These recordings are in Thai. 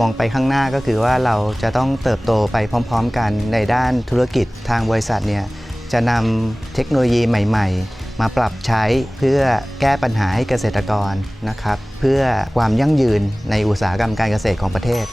มองไปข้างหน้าก็คือว่าเราจะต้องเติบโตไปพร้อม ๆ กันในด้านธุรกิจทางบริษัทเนี่ยจะนำเทคโนโลยีใหม่ ๆ มาปรับใช้เพื่อแก้ปัญหาให้เกษตรกรนะครับ เพื่อความยั่งยืนในอุตสาหกรรมการเกษตรของประเทศ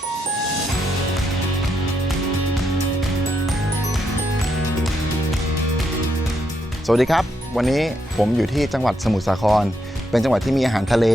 สวัสดีครับ วันนี้ผมอยู่ที่จังหวัดสมุทรสาคร เป็นจังหวัดที่มีอาหารทะเล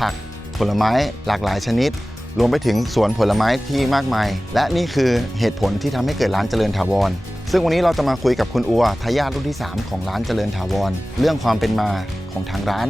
ผักผลไม้หลากหลายชนิด รวมไปถึงสวนผลไม้ที่มากมาย และนี่คือเหตุผลที่ทำให้เกิดร้านเจริญถาวร ซึ่งวันนี้เราจะมาคุยกับคุณอัวทายาทรุ่นที่ 3 ของร้านเจริญถาวร เรื่องความเป็นมาของทางร้าน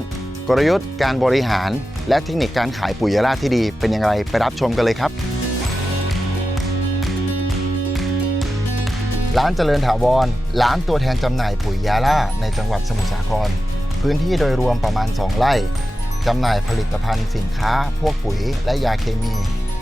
กลยุทธ์การบริหาร และเทคนิคการขายปุ๋ยยาลาที่ดีเป็นอย่างไรไปรับชมกันเลยครับ ร้านเจริญถาวรร้านตัวแทนจำหน่ายปุ๋ยยาล่าในจังหวัดสมุทรสาคร พื้นที่โดยรวมประมาณ 2 ไร่ จำหน่ายผลิตภัณฑ์สินค้า พวกปุ๋ยและยาเคมี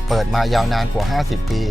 เปิดมายาวนานกว่า 50 ปี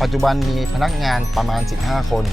ปัจจุบันมีพนักงานประมาณ 15 คน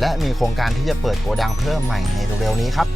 และมีโครงการที่จะเปิดโกดังเพิ่มใหม่ในเร็วๆนี้ครับ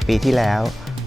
60 ปีที่แล้ว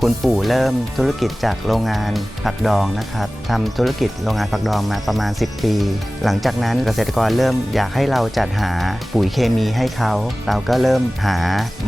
คุณปู่เริ่มธุรกิจจากโรงงานผักดองนะครับทำธุรกิจโรงงานผักดองมาประมาณ 10 ปี หลังจากนั้นเกษตรกรเริ่มอยากให้เราจัดหาปุ๋ยเคมีให้เขา เราก็เริ่มหา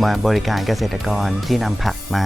มาบริการเกษตรกรที่นำผักมา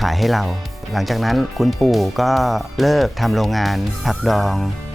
ขายให้เรา หลังจากนั้นคุณปู่ก็เลิกทำโรงงานผักดอง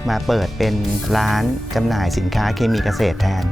มาเปิดเป็นร้านจำหน่ายสินค้าเคมีเกษตรแทน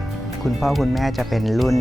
คุณพ่อคุณแม่จะเป็นรุ่น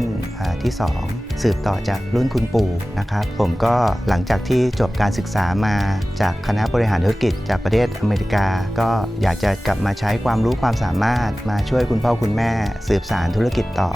ที่ 2 สืบต่อจากรุ่นคุณปู่นะครับ ผมก็หลังจากที่จบการศึกษามาจากคณะบริหารธุรกิจจากประเทศอเมริกา ก็อยากจะกลับมาใช้ความรู้ความสามารถมาช่วยคุณพ่อคุณแม่สืบสารธุรกิจต่อ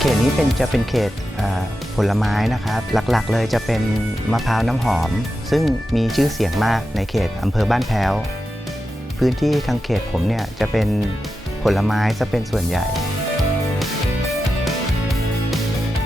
เขตนี้เป็นจะเป็นเขตผลไม้นะครับ หลักๆ เลยจะเป็นมะพร้าวน้ำหอม ซึ่งมีชื่อเสียงมากในเขตอำเภอบ้านแพ้ว พื้นที่ทางเขตผมเนี่ยจะเป็นผลไม้จะเป็นส่วนใหญ่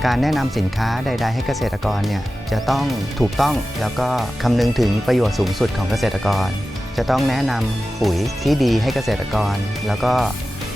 การแนะนำสินค้าใด ๆ ให้เกษตรกรเนี่ยจะต้องถูกต้องแล้วก็คำนึงถึงประโยชน์สูงสุดของเกษตรกร จะต้องแนะนำปุ๋ยที่ดีให้เกษตรกร แล้วก็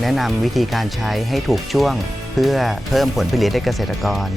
แนะนำวิธีการใช้ให้ถูกช่วง เพื่อเพิ่มผลผลิตให้เกษตรกร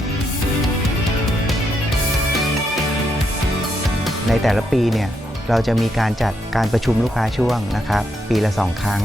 ในแต่ละปีเนี่ย เราจะมีการจัดการประชุมลูกค้าช่วงนะครับ ปีละ 2 ครั้ง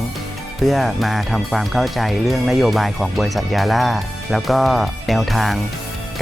เพื่อมาทำความเข้าใจเรื่องนโยบายของบริษัทยาล่า แล้วก็แนวทาง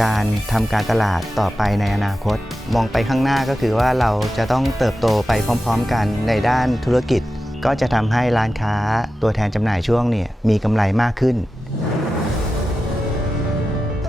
การทำการตลาดต่อไปในอนาคต มองไปข้างหน้าก็คือว่าเราจะต้องเติบโตไปพร้อม ๆ กันในด้านธุรกิจ ก็จะทำให้ร้านค้าตัวแทนจำหน่ายช่วงเนี่ยมีกำไรมากขึ้น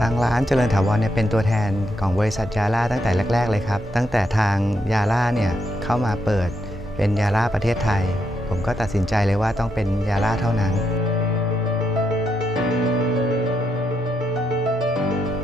างร้านเจริญถาวรเนี่ยเป็นตัวแทนของบริษัทยาล่าตั้งแต่แรก ๆ เลยครับ ตั้งแต่ทางยาล่าเนี่ยเข้ามาเปิดเป็นยาล่าประเทศไทย ผมก็ตัดสินใจเลยว่าต้องเป็นยาล่าเท่านั้น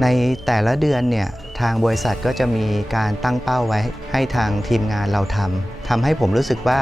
ในแต่ละเดือนเนี่ยทางบริษัทก็จะมีการตั้งเป้าไว้ให้ทางทีมงานเราทำทำให้ผมรู้สึกว่า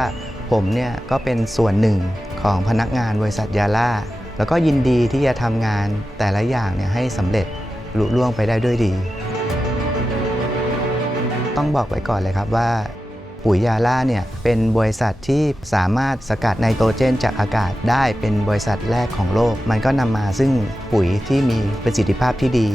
ผมเนี่ยก็เป็นส่วนหนึ่งของพนักงานบริษัทยาล่าแล้วก็ยินดีที่จะทำงานแต่ละอย่างเนี่ยให้สำเร็จ ลุล่วงไปได้ด้วยดี ต้องบอกไว้ก่อนเลยครับว่า ปุ๋ยยาล่าเนี่ยเป็นบริษัทที่สามารถสกัดไนโตรเจนจากอากาศได้เป็นบริษัทแรกของโลก มันก็นำมาซึ่งปุ๋ยที่มีประสิทธิภาพที่ดี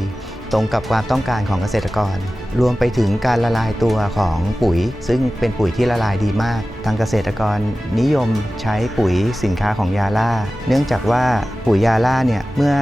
ตรงกับความต้องการของเกษตรกร รวมไปถึงการละลายตัวของปุ๋ย ซึ่งเป็นปุ๋ยที่ละลายดีมาก ทางเกษตรกรนิยมใช้ปุ๋ยสินค้าของยาล่า เนื่องจากว่าปุ๋ยยาล่าเนี่ยเมื่อ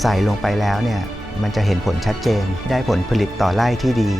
ใส่ลงไปแล้วเนี่ย มันจะเห็นผลชัดเจน ได้ผลผลิตต่อไร่ที่ดี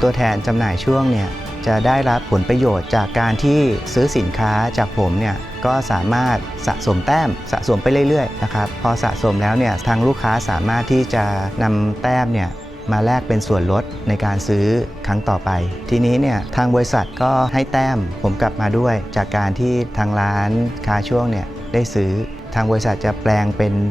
ตัวแทนจำหน่ายช่วงเนี่ยจะได้รับผลประโยชน์จากการที่ซื้อสินค้าจากผมเนี่ยก็สามารถสะสมแต้มสะสมไปเรื่อยๆนะครับพอสะสมแล้วเนี่ยทางลูกค้าสามารถที่จะนำแต้มเนี่ยมาแลกเป็นส่วนลดในการซื้อครั้งต่อไป ทีนี้เนี่ยทางบริษัทก็ให้แต้มผมกลับมาด้วย จากการที่ทางร้านค้าช่วงเนี่ยได้ซื้อ ทางบริษัทจะแปลงเป็น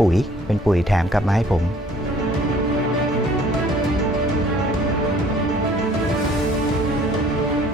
ปุ๋ย เป็นปุ๋ยแถมกลับมาให้ผม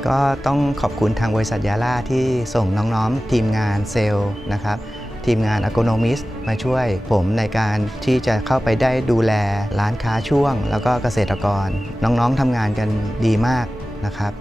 ก็ต้องขอบคุณทางบริษัทยาล่าที่ส่งน้องๆ ทีมงานเซลล์นะครับทีมงานอ g o n o m i s t มาช่วยผมในการที่จะเข้าไปได้ดูแลร้านค้าช่วง แล้วก็เกษตรกร น้องๆทำงานกันดีมากนะครับ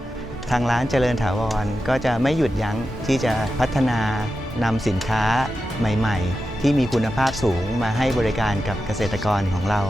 ทางร้านเจริญถาวรก็จะไม่หยุดยั้งที่จะพัฒนานำสินค้าใหม่ ๆ ที่มีคุณภาพสูงมาให้บริการกับเกษตรกรของเรา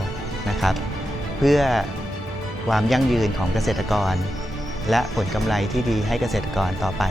นะครับ เพื่อความยั่งยืนของเกษตรกร และผลกำไรที่ดีให้เกษตรกรต่อไป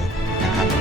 นะครับ